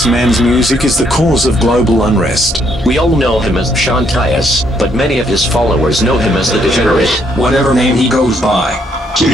This man's music is the cause of global unrest. We all know him as Sean Tyas, but many of his followers know him as the Degenerate. Whatever name he goes by. He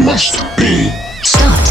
must be Stopped.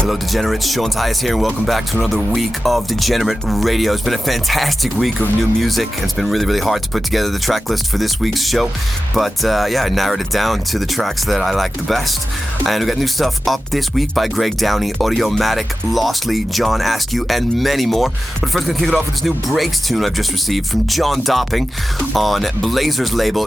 Hello, Degenerates. Sean Tyas here, and welcome back to another week of Degenerate Radio. It's been a fantastic week of new music, and it's been really, really hard to put together the track list for this week's show. But uh, yeah, I narrowed it down to the tracks that I like the best. And we got new stuff up this week by Greg Downey, Audiomatic, Lostly, John Askew, and many more. But first, gonna kick it off with this new breaks tune I've just received from John Dopping on Blazer's label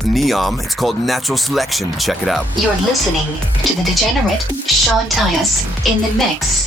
Neom. It's called Natural Selection. Check it out. You're listening to the degenerate Sean Tyas in the mix.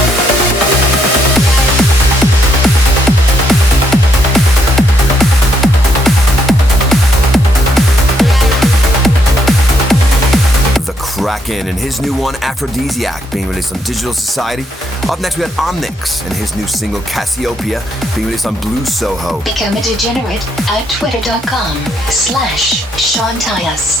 His new one, Aphrodisiac, being released on Digital Society. Up next, we got Omnix and his new single, Cassiopeia, being released on Blue Soho. Become a degenerate at twitter.com slash Sean Tyas.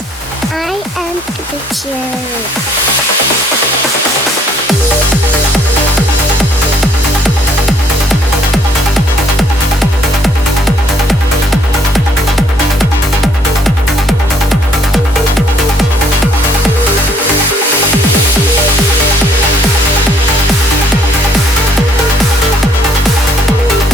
I am the degenerate.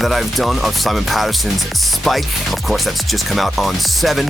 That I've done of Simon Patterson's Spike. Of course, that's just come out on 7.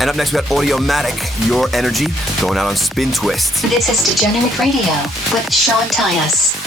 And up next, we got Audiomatic, Your Energy, going out on Spin Twist. This is Degenerate Radio with Sean Tyas.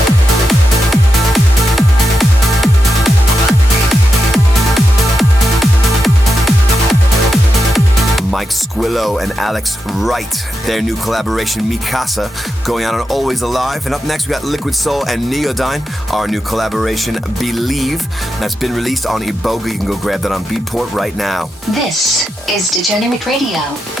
And Alex Wright. Their new collaboration, Mikasa, going out on Always Alive. And up next, we got Liquid Soul and Neodyne, our new collaboration, Believe. That's been released on Iboga. You can go grab that on Beatport right now. This is Degenerate Radio.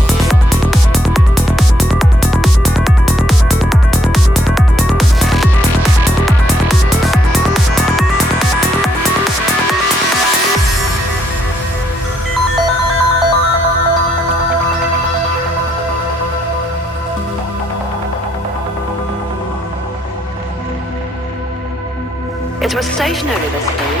It was stationary, this thing,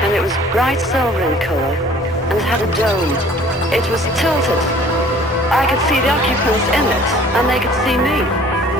and it was bright silver in colour, and it had a dome. It was tilted. I could see the occupants in it, and they could see me.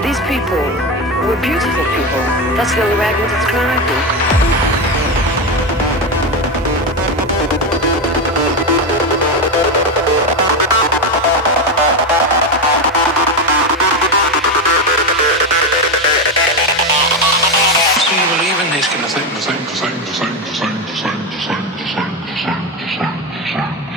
These people were beautiful people. That's the only way I can describe them.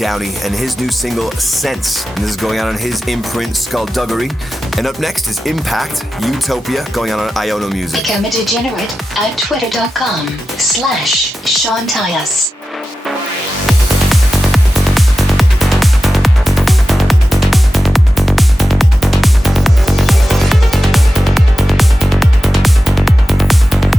Downey and his new single Sense. And this is going out on his imprint Skullduggery. And up next is Impact Utopia going out on Iono Music. Become a degenerate at twitter.com slash Sean Tyas.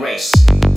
race.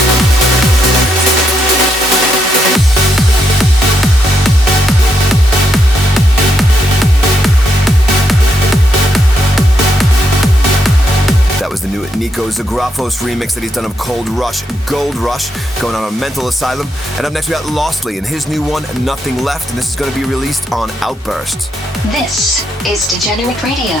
Joe's remix that he's done of Cold Rush, Gold Rush, going on a mental asylum. And up next we got Lostly and his new one, Nothing Left, and this is going to be released on Outburst. This is Degenerate Radio.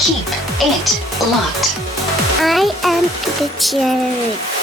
Keep it locked. I am Degenerate.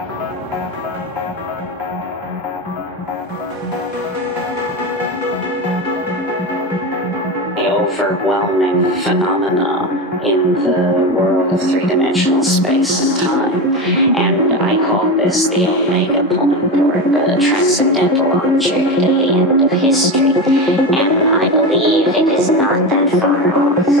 Believe it is not that far off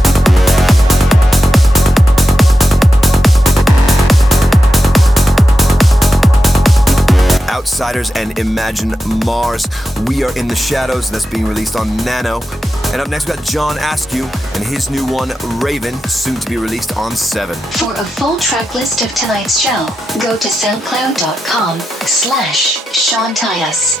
Imagine Mars. We are in the shadows. That's being released on Nano. And up next, we got John Askew and his new one, Raven, soon to be released on 7. For a full track list of tonight's show, go to soundcloud.com slash Sean Tyas.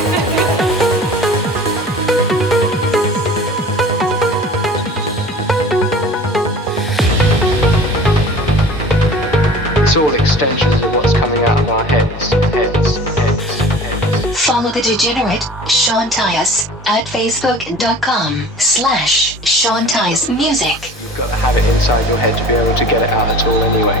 Degenerate Sean Tyas at facebook.com slash Sean Tyas Music. You've got to have it inside your head to be able to get it out at all anyway.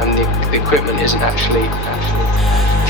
And the, the equipment isn't actually, actually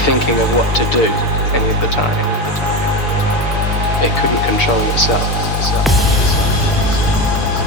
thinking of what to do any of the time. It couldn't control itself.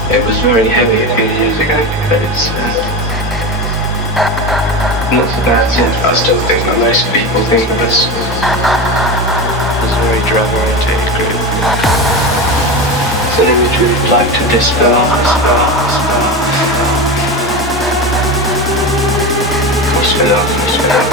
It was very heavy a few years ago, but it's uh, not so bad yet. I still think that most people think of us as very dramatic group. Something which we would like to dispel, dispel, dispel. Up, whisper up.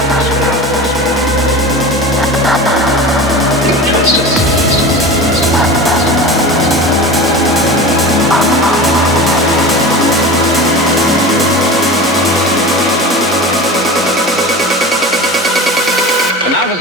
Injustice.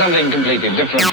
Something completely different.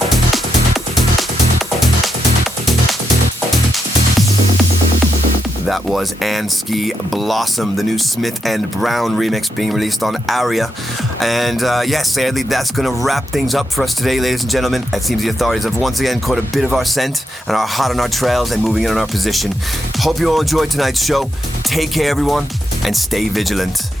Blossom, the new Smith and Brown remix being released on Aria. And uh, yes, sadly, that's going to wrap things up for us today, ladies and gentlemen. It seems the authorities have once again caught a bit of our scent and are hot on our trails and moving in on our position. Hope you all enjoyed tonight's show. Take care, everyone, and stay vigilant.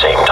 Same